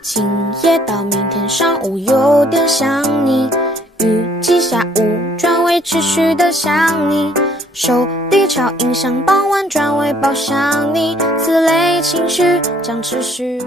今夜到明天上午有点想你预计下午转为持续的想你受低潮影响傍晚转为暴想你此类情绪将持续。